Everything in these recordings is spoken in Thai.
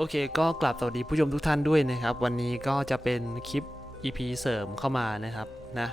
โอเคก็กลับสวัสดีผู้ชมทุกท่านด้วยนะครับ วันนี้ก็จะเป็นคลิป EP เสริมเข้ามานะครับนะ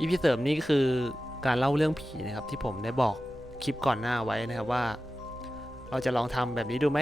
EP เสริมนี่ก็คือการเล่าเรื่องผีนะครับที่ผมได้บอกคลิปก่อนหน้าไว้นะครับว่า เราจะลองทำแบบนี้ดูไหม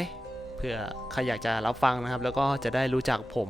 เพื่อใครอยากจะรับฟังนะครับ แล้วก็จะได้รู้จักผม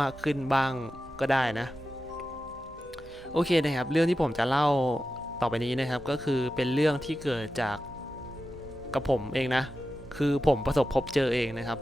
มากขึ้นบ้างก็ได้นะ โอเคนะครับ เรื่องที่ผมจะเล่าต่อไปนี้นะครับ ก็คือเป็นเรื่องที่เกิดจากกับผมเองนะ คือผมประสบพบเจอเองนะครับ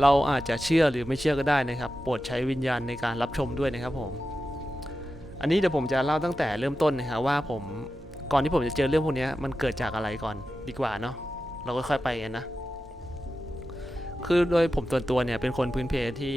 เราอาจจะเชื่อหรือไม่เชื่อก็ได้นะครับ โปรดใช้วิญญาณในการรับชมด้วยนะครับผม อันนี้เดี๋ยวผมจะเล่าตั้งแต่เริ่มต้นนะครับว่าผมก่อนที่ผมจะเจอเรื่องพวกนี้มันเกิดจากอะไรก่อนดีกว่าเนาะเราก็ค่อยไปกันนะ คือโดยผมส่วนตัวเนี่ยเป็นคนพื้นเพที่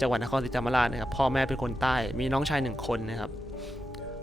จังหวัดนครศรีธรรมราชนะครับ พ่อแม่เป็นคนใต้มีน้องชายหนึ่งคนนะครับ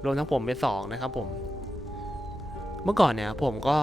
รวมทั้งผมเป็นสองนะครับผม เมื่อก่อนเนี่ยผมก็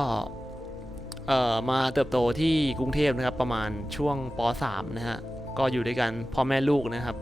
มาเติบโตที่กรุงเทพนะครับ ประมาณช่วงป .3 นะฮะ ก็อยู่ด้วยกันพ่อแม่ลูกนะครับ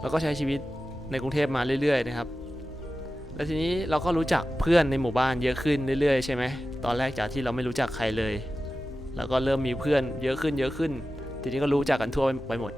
แล้วก็ใช้ชีวิตในกรุงเทพมาเรื่อยๆนะครับ แล้วทีนี้เราก็รู้จักเพื่อนในหมู่บ้านเยอะขึ้นเรื่อยๆใช่ไหมตอนแรกจากที่เราไม่รู้จักใครเลย แล้วก็เริ่มมีเพื่อนเยอะขึ้นเยอะขึ้น ทีนี้ก็รู้จักกันทั่วไปหมด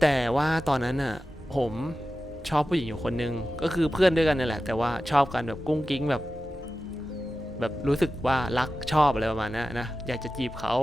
แต่ว่าตอนนั้นน่ะผมชอบผู้หญิงอยู่คนนึงก็คือเพื่อนด้วยกันนี่แหละ แต่ว่าชอบกันแบบกุ้งกิ้งแบบ แบบรู้สึกว่ารักชอบอะไรประมาณนั้นนะอยากจะจีบเขา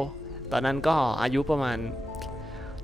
ตอนนั้นก็อายุประมาณ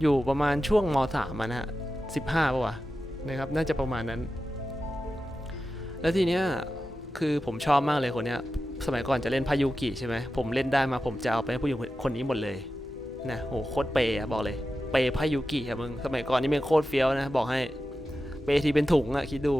อยู่ประมาณช่วงมสามนะฮะสิบห้าป่ะวะนะครับน่าจะประมาณนั้น แล้วทีเนี้ยคือผมชอบมากเลยคนเนี้ย สมัยก่อนจะเล่นพายุกิใช่ไหมผมเล่นได้มาผมจะเอาไปให้ผู้หญิงคนนี้หมดเลยนะโหโคตรเปย์อะบอกเลย เปย์พายุกิอะมึงสมัยก่อนนี่เป็นโคตรเฟี้ยวนะ บอกให้เปย์ทีเป็นถุงอะคิดดู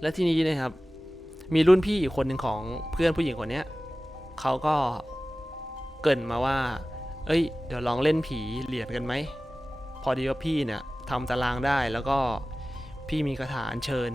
แล้วทีนี้นะครับ มีรุ่นพี่อีกคนหนึ่งของเพื่อนผู้หญิงคนเนี้ยเขาก็เกินมาว่า เอ้ย เดี๋ยวลองเล่นผีเหรียญกันไหม พอดีว่าพี่เนี่ยทำตารางได้แล้วก็พี่มีคาถาอัญเชิญ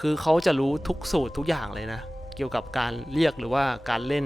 คือเขาจะรู้ทุกสูตรทุกอย่างเลยนะ เกี่ยวกับการเรียกหรือว่าการเล่น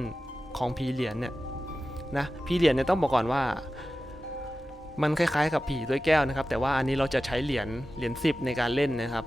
ของผีเหรียญเนี่ยนะ ผีเหรียญเนี่ยต้องบอกก่อนว่า มันคล้ายๆ กับผีด้วยแก้วนะครับ แต่ว่าอันนี้เราจะใช้เหรียญเหรียญสิบในการเล่นนะครับ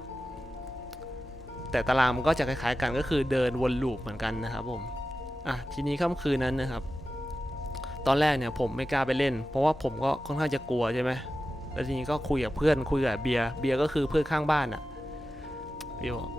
แต่ตารางมันก็จะคล้ายๆกันก็คือเดินวนลูปเหมือนกันนะครับผมอะทีนี้ค่ำคืนนั้นนะครับ ตอนแรกเนี่ยผมไม่กล้าไปเล่น เพราะว่าผมก็ค่อนข้างจะกลัวใช่ไหมแล้วทีนี้ก็คุยกับเพื่อนคุยกับเบียร์เบียร์ก็คือเพื่อนข้างบ้านอะ่ะเบียร์บอก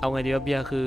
เอาไงดีวะเบียร์คือ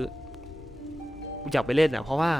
อยากไปเล่นอะ่ะเพราะว่า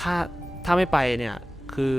ถ้าถ้าไม่ไปเนี่ยคือ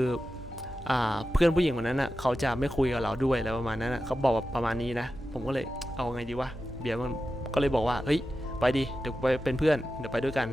อ่าเพื่อนผู้หญิงคนนั้นอะเขาจะไม่คุยกับเราด้วยอะไรประมาณนั้นอะเขาบอกประมาณนี้นะ ผมก็เลยเอาไงดีวะเบียร์มัน ก็เลยบอกว่าเฮ้ยไปดิเดี๋ยวไปเป็นเพื่อนเดี๋ยวไปด้วยกัน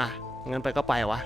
อะงั้นไปก็ไปวะ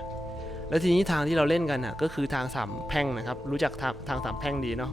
แล้วทีนี้ทางที่เราเล่นกันอะก็คือทางสามแพ่งนะครับ รู้จักทางทางสามแพ่งดีเนาะ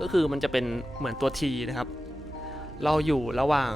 ก็คือมันจะเป็นเหมือนตัวทีนะครับ เราอยู่ระหว่าง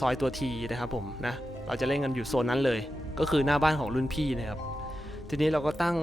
ซอยตัวทีนะครับผมนะเราจะเล่นกันอยู่โซนนั้นเลย ก็คือหน้าบ้านของรุ่นพี่นะครับ ทีนี้เราก็ตั้ง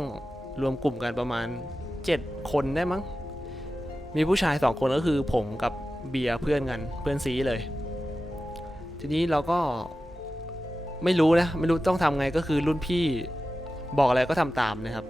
รวมกลุ่มกันประมาณ 7 คนได้มั้ง มีผู้ชาย 2 คนก็คือผมกับเบียร์เพื่อนกันเพื่อนซีเลย ทีนี้เราก็ไม่รู้นะไม่รู้ต้องทำไงก็คือรุ่นพี่บอกอะไรก็ทำตามนะครับ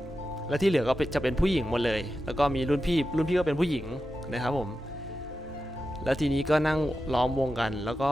แล้วที่เหลือก็จะเป็นผู้หญิงหมดเลย แล้วก็มีรุ่นพี่รุ่นพี่ก็เป็นผู้หญิงนะครับผม แล้วทีนี้ก็นั่งล้อมวงกัน แล้วก็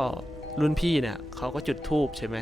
รุ่นพี่เนี่ยเขาก็จุดธูปใช่ไหม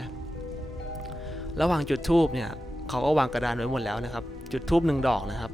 ระหว่างจุดธูปเนี่ยเขาก็วางกระดานไว้หมดแล้วนะครับ จุดธูปหนึ่งดอกนะครับ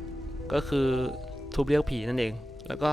ก็คือธูปเรียกผีนั่นเอง แล้วก็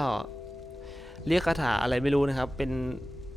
เรียกคาถาอะไรไม่รู้นะครับ เป็น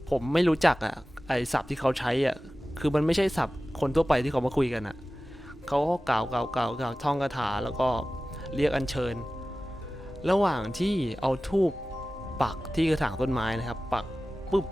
ผมไม่รู้จักอะ ไอศัพท์ที่เขาใช้อะคือมันไม่ใช่ศัพท์คนทั่วไปที่เขามาคุยกันอะเขาก็กล่าวกล่าวกล่าวกล่าวท่องคาถาแล้วก็เรียกอัญเชิญ ระหว่างที่เอาทูบปักที่กระถางต้นไม้นะครับ ปักปุ๊บ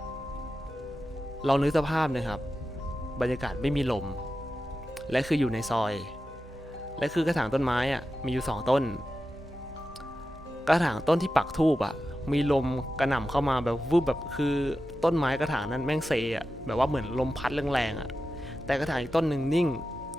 เรานึกสภาพนะครับ บรรยากาศไม่มีลม และคืออยู่ในซอย และคือกระถางต้นไม้อะมีอยู่สองต้น กระถางต้นที่ปักทูบอะ มีลมกระหน่ำเข้ามาแบบวืบแบบคือต้นไม้กระถางนั้นแม่งเซอะแบบว่าเหมือนลมพัดแรงๆอะแต่กระถางอีกต้นหนึ่งนิ่ง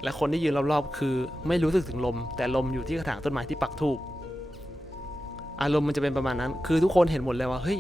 และคนที่ยืนรอบๆคือไม่รู้สึกถึงลม แต่ลมอยู่ที่กระถางต้นไม้ที่ปักทูบอารมณ์มันจะเป็นประมาณนั้น คือทุกคนเห็นหมดเลยว่าเฮ้ย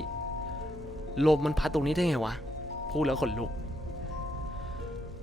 ลมมันพัดตรงนี้ได้ไงวะพูดแล้วขนลุก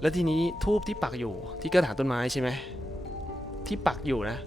แล้วทีนี้ทูบที่ปักอยู่ที่กระถางต้นไม้ใช่ไหมที่ปักอยู่นะ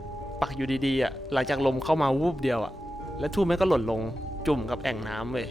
ปักอยู่ดีๆอะหลังจากลมเข้ามาวูบเดียวอะ แล้วทูบแม่ก็หล่นลง จุ่มกับแอ่งน้ำเว้ย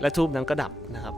และทูบนั้นก็ดับนะครับ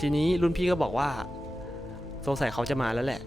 ทีนี้รุ่นพี่ก็บอกว่า สงสัยเขาจะมาแล้วแหละ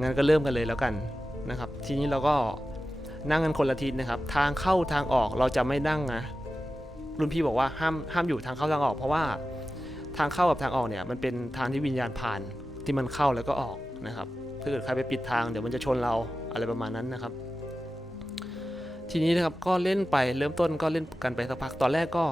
งั้นก็เริ่มกันเลยแล้วกันนะครับ ทีนี้เราก็นั่งกันคนละทิศนะครับ ทางเข้าทางออกเราจะไม่นั่งนะรุ่นพี่บอกว่าห้ามห้ามอยู่ทางเข้าทางออก เพราะว่าทางเข้ากับทางออกเนี่ยมันเป็นทางที่วิญญาณผ่านที่มันเข้าแล้วก็ออกนะครับถ้าเกิดใครไปปิดทางเดี๋ยวมันจะชนเราอะไรประมาณนั้นนะครับ ทีนี้นะครับก็เล่นไปเริ่มต้นก็เล่นกันไปสักพักตอนแรกก็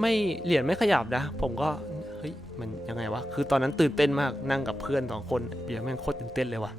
ไม่เหรียญไม่ขยับนะ ผมก็เฮ้ยมันยังไงวะคือตอนนั้นตื่นเต้นมากนั่งกับเพื่อนสองคนเบียร์แม่งโคตรตื่นเต้นเลยว่ะ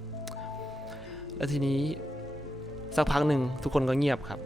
แล้วทีนี้สักพักหนึ่งทุกคนก็เงียบครับ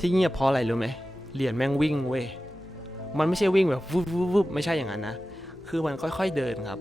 ที่เงียบเพราะอะไรรู้ไหมเหรียญแม่งวิ่งเว้ยมันไม่ใช่วิ่งแบบวุบวุบวุบไม่ใช่อย่างนั้นนะคือมันค่อยๆเดินครับ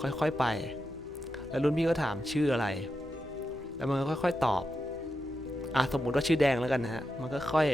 ค่อยๆไป แล้วรุ่นพี่ก็ถามชื่ออะไร แล้วมันก็ค่อย ๆ ตอบ อะสมมุติว่าชื่อแดงแล้วกันนะฮะ มันก็ค่อย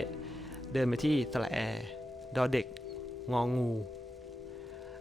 เดินไปที่สระแอร์ดอเด็ก งองู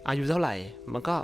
อายุเท่าไหร่ มันก็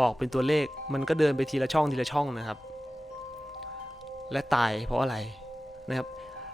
บอกเป็นตัวเลข มันก็เดินไปทีละช่องทีละช่องนะครับ และตายเพราะอะไรนะครับ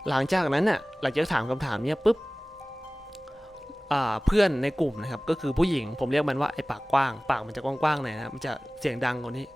หลังจากนั้นน่ะ หลังจากถามคำถามเนี้ยปุ๊บเพื่อนในกลุ่มนะครับ ก็คือผู้หญิง ผมเรียกมันว่าไอ้ปากกว้าง ปากมันจะกว้างๆหน่อยนะ มันจะเสียงดังกว่านี้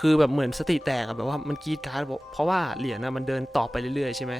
คือแบบเหมือนสติแตกอะแบบว่ามันกรีดกรารเพราะว่าเหรียญนะมันเดินต่อไปเรื่อยๆใช่ไหม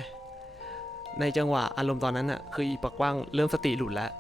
ในจังหวะอารมณ์ตอนนั้นอะคืออีปากว้างเริ่มสติหลุดแล้ว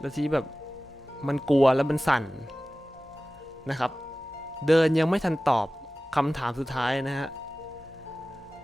แล้วทีแบบมันกลัวแล้วมันสั่นนะครับ เดินยังไม่ทันตอบคำถามสุดท้ายนะฮะ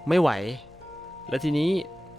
ไม่ไหว แล้วทีนี้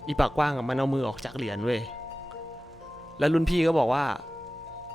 อีปากกว้างมันเอามือออกจากเหรียญเว้ยแล้วรุ่นพี่ก็บอกว่า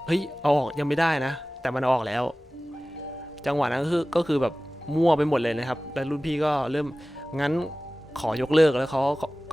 เฮ้ยเอาออกยังไม่ได้นะ แต่มันออกแล้ว จังหวะนั้นก็คือก็คือแบบมั่วไปหมดเลยนะครับ แล้วรุ่นพี่ก็เริ่มงั้นขอยกเลิกแล้วเขา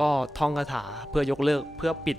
ก็กท่องคาถาเพื่อยกเลิกเพื่อปิด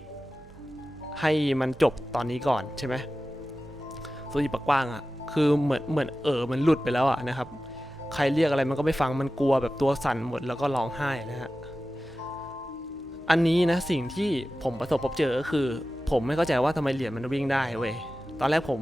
ให้มันจบตอนนี้ก่อนใช่ไหมส่วนอีปากกว้างอะ่ะคือเหมือนเหมือนเออมันหลุดไปแล้วอะนะครับ ใครเรียกอะไรมันก็ไม่ฟังมันกลัวแบบตัวสั่นหมดแล้วก็ร้องไห้นะฮะอันนี้นะสิ่งที่ผมประสบพบเจอก็คือ ผมไม่เข้าใจว่าทำไมเหรียญมันวิ่งได้เว้ยตอนแรกผม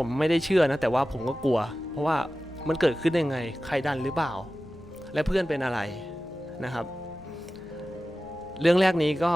ผมไม่ได้เชื่อนะ แต่ว่าผมก็กลัว เพราะว่ามันเกิดขึ้นได้ไง ใครดันหรือเปล่า และเพื่อนเป็นอะไรนะครับ เรื่องแรกนี้ก็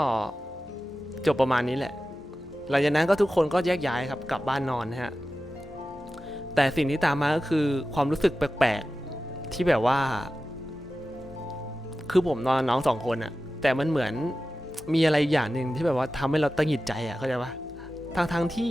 จบประมาณนี้แหละ หลังจากนั้นก็ทุกคนก็แยกย้ายครับกลับบ้านนอนนะฮะแต่สิ่งที่ตามมาก็คือความรู้สึกแปลกๆที่แบบว่า คือผมนอนน้องสองคนอะแต่มันเหมือนมีอะไรอย่างหนึ่งที่แบบว่าทำให้เราตังหิดใจอะเข้าใจปะทั้งทงที่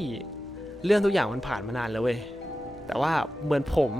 เรื่องทุกอย่างมันผ่านมานานแล้วเว้ย แต่ว่าเหมือนผม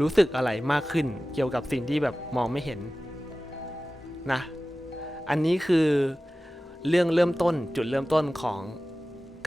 รู้สึกอะไรมากขึ้น เกี่ยวกับสิ่งที่แบบมองไม่เห็นนะ อันนี้คือเรื่องเริ่มต้นจุดเริ่มต้นของ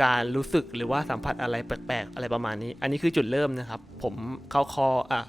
การรู้สึกหรือว่าสัมผัสอะไรแปลกๆ อะไรประมาณนี้ อันนี้คือจุดเริ่มนะครับ ผมเข้าคออะ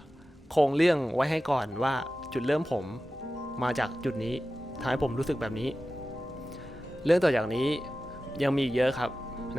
โครงเรื่องไว้ให้ก่อนว่าจุดเริ่มผมมาจากจุดนี้ทำให้ผมรู้สึกแบบนี้ เรื่องต่อจากนี้ยังมีอีกเยอะครับ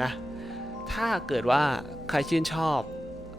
นะ ถ้าเกิดว่าใครชื่นชอบ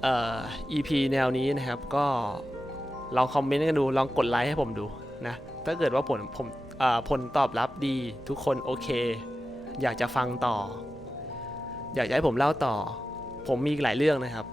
เอ่อ EP แนวนี้นะครับก็ลองคอมเมนต์กันดู ลองกดไลค์ให้ผมดูนะถ้าเกิดว่าผลผมอ่าผลตอบรับดีทุกคนโอเค อยากจะฟังต่อ อยากจะให้ผมเล่าต่อ ผมมีอีกหลายเรื่องนะครับ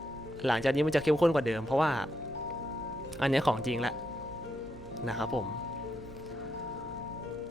หลังจากนี้มันจะเข้มข้นกว่าเดิม เพราะว่า อันนี้ของจริงแล้วนะครับผม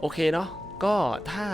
โอเคเนาะ ก็ถ้า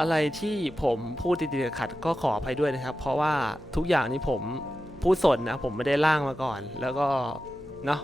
อะไรที่ผมพูดติดๆขัดก็ขออภัยด้วยนะครับ เพราะว่าทุกอย่างนี้ผมพูดสดนะ ผมไม่ได้ล่างมาก่อน แล้วก็เนาะ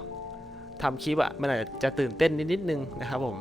ทำคลิปอะมันอาจจะตื่นเต้นนิดๆนึงนะครับผม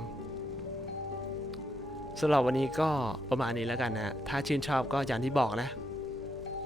สำหรับวันนี้ก็ประมาณนี้แล้วกันนะ ถ้าชื่นชอบก็อย่างที่บอกนะ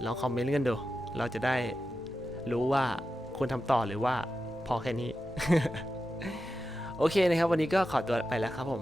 ลองคอมเมนต์กันดู เราจะได้รู้ว่าควรทำต่อหรือว่าพอแค่นี้ โอเคนะครับ วันนี้ก็ขอตัวไปแล้วครับผม